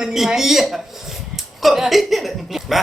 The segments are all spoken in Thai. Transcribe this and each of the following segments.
ตัวนี้ไหม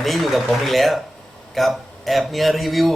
วันนี้อยู่กับผมอีกแล้ว กับแอบเมียรีวิว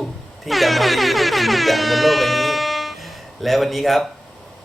ที่จะมารีวิวทุกสิ่งทุกอย่างบนโลกใบนี้ และวันนี้ครับ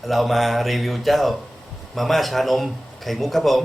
เรามารีวิวเจ้ามาม่าชานมไข่มุกครับผม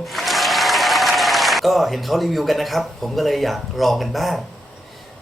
ก็เห็นเขารีวิวกันนะครับ ผมก็เลยอยากลองกันบ้าง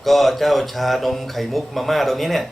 ก็เจ้าชานมไข่มุกมาม่าตัวนี้เนี่ย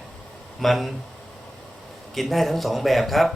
มันกินได้ทั้งสองแบบครับ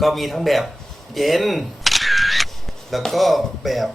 ก็มีทั้งแบบเย็น แล้วก็แบบ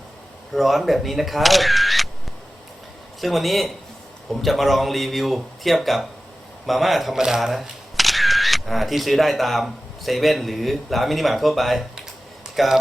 ร้อนแบบนี้นะครับ ซึ่งวันนี้ผมจะมาลองรีวิวเทียบกับมาม่าธรรมดานะอ่าที่ซื้อได้ตามเซเว่นหรือร้านมินิมาร์ททั่วไป กับ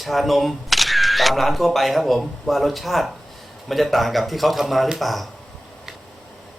ชานมตามร้านทั่วไปครับผมว่ารสชาติมันจะต่างกับที่เขาทำมาหรือเปล่า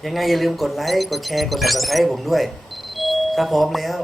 ยังไงอย่าลืมกดไลค์กดแชร์กด subscribe ให้ผมด้วย ถ้าพร้อมแล้ว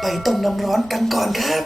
ไปต้มน้ำร้อนกันก่อนครับ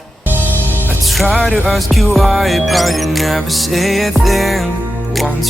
I try to ask you why, but you never say a thing.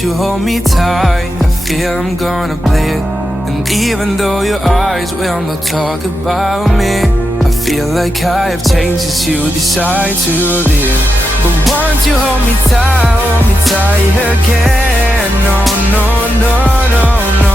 You hold me tight? I feel I'm gonna bleed. And even though your eyes will not talk about me, I feel like I have changed since you decide to leave. But won't you hold me tight, hold me tight again? No, no, no, no, no,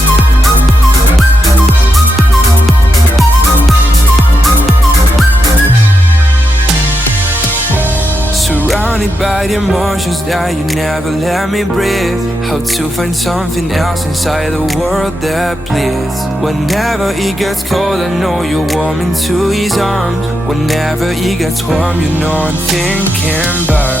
Emotions that you never let me breathe. How to find something else inside the world that bleeds. Whenever it gets cold, I know you're warm into his arms. Whenever it gets warm, you know I'm thinking back.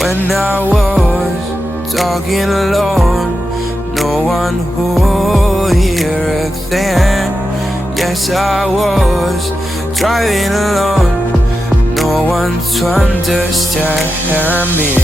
When I was talking alone, no one would hear a thing. Yes, I was driving alone no one to understand me.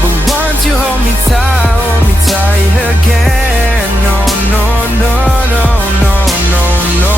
But won't you hold me tight, hold me tight again? No, no, no, no, no, no, no.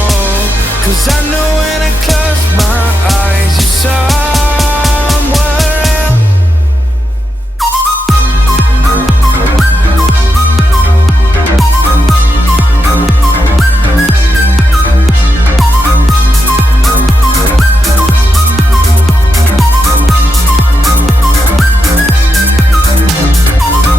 Cause I know when I close my eyes, you're somewhere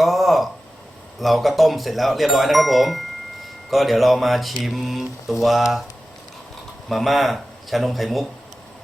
ก็เราก็ต้มเสร็จแล้วเรียบร้อยนะครับผม ก็เดี๋ยวเรามาชิมตัวมาม่าชานมไข่มุก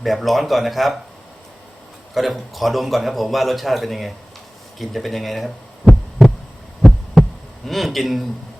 แบบร้อนก่อนนะครับ ก็เดี๋ยวขอดมก่อนครับผมว่ารสชาติเป็นยังไงกลิ่นจะเป็นยังไงนะครับ อืมกลิน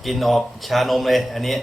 กลินออกชานมเลย อันนี้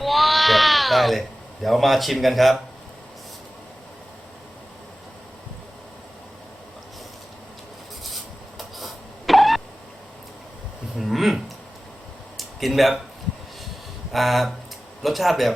เดี๋ยวได้เลย เดี๋ยวมาชิมกันครับ อื้อหือ กินแบบ อ่า รสชาติแบบ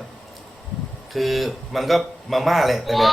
คือมันก็มาม่าเลยแต่แบบ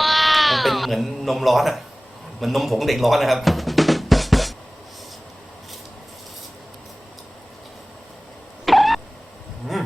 มันเป็นเหมือนนมร้อนอะ เหมือนนมผงเด็กร้อนนะครับอืม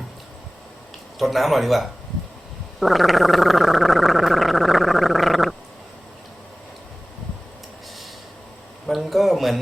จดน้ำหน่อยดีกว่ามันก็เหมือน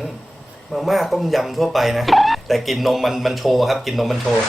มาม่าต้มยำทั่วไปนะ แต่กลินนมมันมันโชว์ครับกลินนมมันโชว์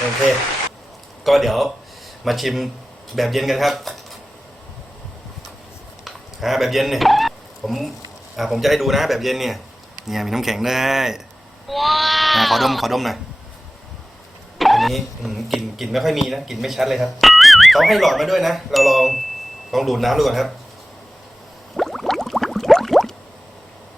โอเค ก็เดี๋ยวมาชิมแบบเย็นกันครับฮะแบบเย็นเนี่ย ผมอ่าผมจะให้ดูนะแบบเย็นเนี่ย เนี่ยมีน้ำแข็งได้อ่าขอดมขอดมหน่อยอันนี้อืมกลิ่นกลิ่นไม่ค่อยมีนะกลิ่นไม่ชัดเลยครับเขาให้หลอดมาด้วยนะ เราลองลองดูดน้ำดูก่อนครับ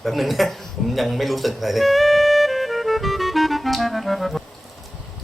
แป๊บหนึ่งนะ ผมยังไม่รู้สึกอะไรเลย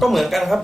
ก็เหมือนกันครับ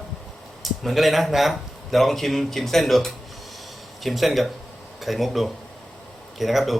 เหมือนกันเลยนะน้ำเดี๋ยวลองชิมชิมเส้นดู ชิมเส้นกับไข่มุกดูเคนะครับดู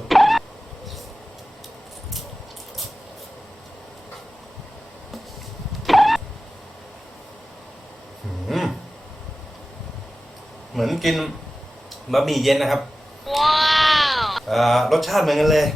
อืมเหมือนกินบะหมี่เย็นนะครับอ่ารสชาติเหมือนกันเลย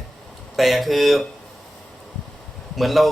แต่คือเห มือนเรา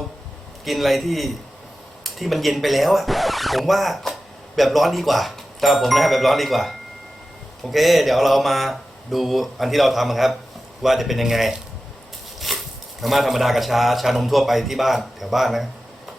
กินอะไรที่ที่มันเย็นไปแล้วอะผมว่าแบบร้อนดีกว่าสำหรับผมนะครับแบบร้อนดีกว่า โอเค เดี๋ยวเรามาดูอันที่เราทำครับ ว่าจะเป็นยังไงมาม่าธรรมดากับชาชานมทั่วไปที่บ้านแถวบ้านนะ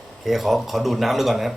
โอเคขอขอดูดน้ำดูก่อนนะครับ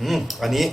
อืมอันนี้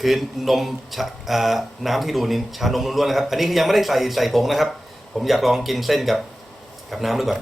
คือนมชาอ่าน้ำที่ดูนี่ชานมล้วนๆนะครับ อันนี้คือยังไม่ได้ใส่ใส่ผงนะครับ ผมอยากลองกินเส้นกับกับน้ำดูก่อน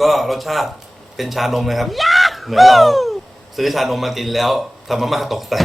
ก็รสชาติเป็นชานมนะครับ เหมือนเราซื้อชานมมากินแล้วทำมาม่าตกแต่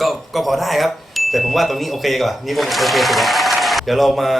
ก็ก็พอได้ครับ แต่ผมว่าตรงนี้โอเคกว่า นี่ผมโอเคสุดแล้วเดี๋ยวเรามา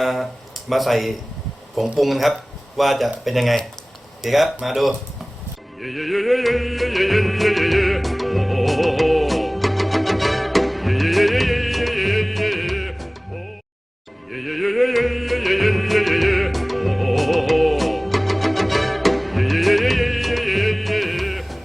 มาใส่ ผงปรุงกันครับ ว่าจะเป็นยังไงโอเคครับ มาดู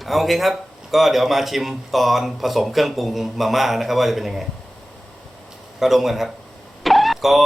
เอาโอเคครับ ก็เดี๋ยวมาชิมตอนผสมเครื่องปรุงมาม่านะครับ ว่าจะเป็นยังไง ก็ดมกันครับ ก็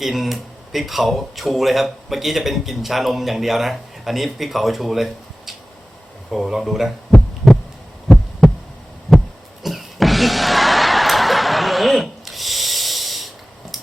กิน พริกเผาชูเลยครับ เมื่อกี้จะเป็นกลิ่นชานมอย่างเดียวนะ อันนี้พริกเผาชูเลย โอ้โห ลองดูนะ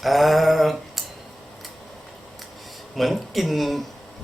อ่าเหมือนกิน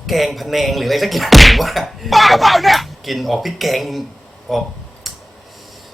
แกงพะแนงหรืออะไรสักอย่างผมว่าบ้าเปล่าเนี่ยกินออกพริกแกงออก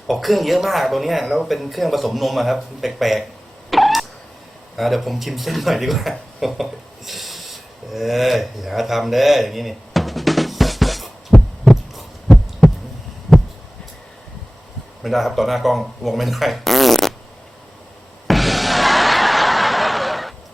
ออกเครื่องเยอะมากตัวเนี้ยแล้วเป็นเครื่องผสมนมอะครับ แปลกๆ อ่าเดี๋ยวผมชิมเส้นหน่อยดีกว่า เอออย่าทำเด้ออย่างนี้นี่ไม่ได้ครับต่อหน้ากล้องลงไม่ได้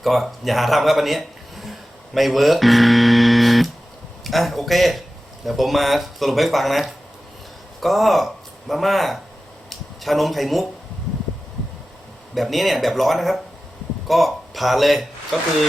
ก็อย่าหาทำครับวันนี้ ไม่เวิร์กอะโอเค เดี๋ยวผมมาสรุปให้ฟังนะ ก็มาม่าชานมไข่มุก แบบนี้เนี่ยแบบร้อนนะครับ ก็ผ่านเลยก็คือ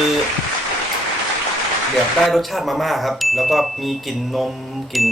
แบบได้รสชาติมาม่าครับ แล้วก็มีกลิ่นนมกลิ่น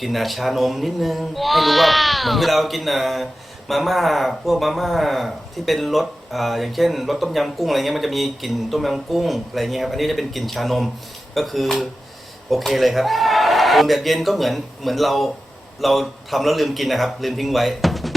กลิ่นอะชานมนิดนึง ให้รู้ว่าเหมือนที่เรากินอะมาม่าพวกมาม่าที่เป็นรสอ่าอย่างเช่นรสต้มยำกุ้งอะไรเงี้ยมันจะมีกลิ่นต้มยำกุ้งอะไรเงี้ยครับอันนี้จะเป็นกลิ่นชานมก็คือโอเคเลยครับส่วนแบบเย็นก็เหมือนเหมือนเราเราทำแล้วลืมกินนะครับ ลืมทิ้งไว้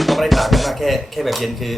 ก็ไม่ได้ต่างกันมากแค่แค่แบบเย็นคือ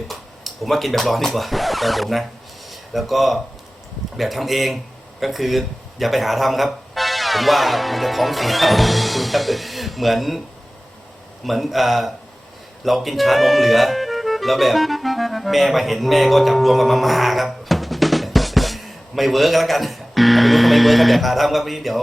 ผมว่ากินแบบร้อนดีกว่าแต่ผมนะ แล้วก็แบบทำเองก็คืออย่าไปหาทำครับ ผมว่ามันจะท้องเสียเอาครับเหมือนเหมือนเอ่อเรากินชานมเหลือ แล้วแบบแม่มาเห็นแม่ก็จับรวมกับมาม่าครับ ไม่เวิร์กแล้วกันเอาไม่รู้ว่าไม่เวิร์กครับอย่าหาทำครับพี่เดี๋ยว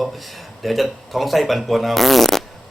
เดี๋ยวจะท้องไส้ปั่นป่วนเอา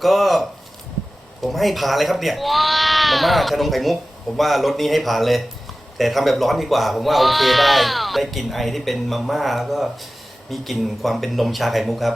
ก็ผมให้ผ่านเลยครับเนี่ยมาม่าชานมไข่มุก ผมว่ารสนี้ให้ผ่านเลย แต่ทำแบบร้อนดีกว่า ผมว่าโอเคได้ได้กลิ่นไอที่เป็นมาม่าแล้วก็มีกลิ่นความเป็นนมชาไข่มุกครับ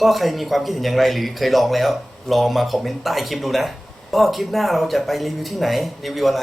ก็ใครมีความคิดเห็นอย่างไรหรือเคยลองแล้ว ลองมาคอมเมนต์ใต้คลิปดูนะ ก็คลิปหน้าเราจะไปรีวิวที่ไหน รีวิวอะไร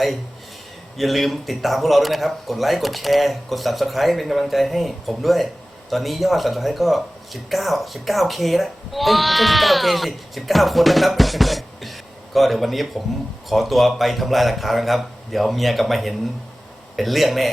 อย่าลืมติดตามพวกเราด้วยนะครับ กดไลค์กดแชร์ กด subscribe เป็นกำลังใจให้ผมด้วย ตอนนี้ยอด subscribe ก็ 19 19k แล้วเอ้ยไม่ใช่ 19k สิ 19 คนนะครับ ก็เดี๋ยววันนี้ผมขอตัวไปทำลายหลักฐานกันครับ เดี๋ยวเมียกลับมาเห็นเป็นเรื่องแน่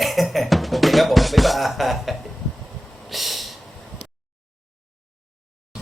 โอเคครับผม บ๊ายบาย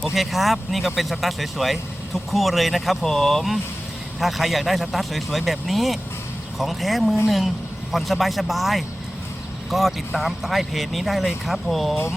โอเคครับ นี่ก็เป็นสตาร์ทสวยๆ ทุกคู่เลยนะครับผม ถ้าใครอยากได้สตาร์ทสวยๆ แบบนี้ ของแท้มือหนึ่งผ่อนสบายๆ ก็ติดตามใต้เพจนี้ได้เลยครับผม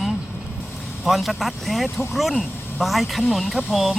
ผ่อนสตาร์ทแท้ทุกรุ่นบายขนุนครับผม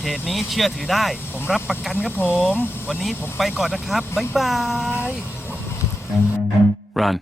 เพจนี้เชื่อถือได้ ผมรับประกันครับผม วันนี้ผมไปก่อนนะครับ บ๊ายบาย Run.